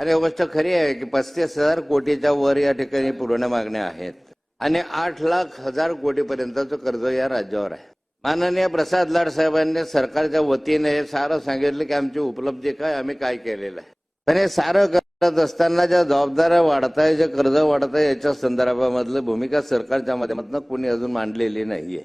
आणि गोष्ट खरी आहे की पस्तीस हजार कोटीच्या वर या ठिकाणी पूर्ण मागण्या आहेत. आणि आठ लाख हजार कोटीपर्यंतचं कर्ज या राज्यावर आहे. माननीय प्रसाद लाड साहेबांनी सरकारच्या वतीने हे सारं सांगितलं की आमची उपलब्धी काय आम्ही काय केलेलं आहे. पण हे सारं करत असताना ज्या जबाबदाऱ्या वाढताय जे कर्ज वाढत आहे याच्या संदर्भामधलं भूमिका सरकारच्या माध्यमातून कोणी अजून मांडलेली नाहीये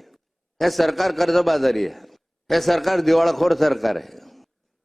हे सरकार कर्जबाजारी आहे. हे सरकार दिवाळखोर सरकार आहे.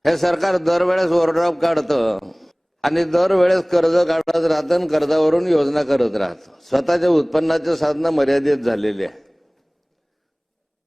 हे सरकार दरवेळेस ओव्हरड्राफ्ट काढतं. आणि दरवेळेस कर्ज काढत राहतं आणि कर्जावरून योजना करत राहतं. स्वतःच्या उत्पन्नाच्या साधनं मर्यादित झालेली आहे.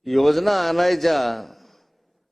योजना आणायच्या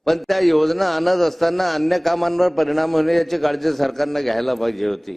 पण त्या योजना आणत असताना अन्य कामांवर परिणाम होणे याची काळजी सरकारनं घ्यायला पाहिजे होती.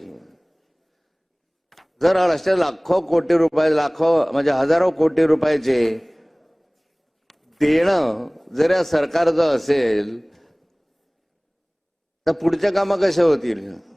जर असे लाखो कोटी रुपये लाखो म्हणजे हजारो कोटी रुपयाचे देणं जर या सरकारचं असेल तर पुढच्या कामं कशा होतील?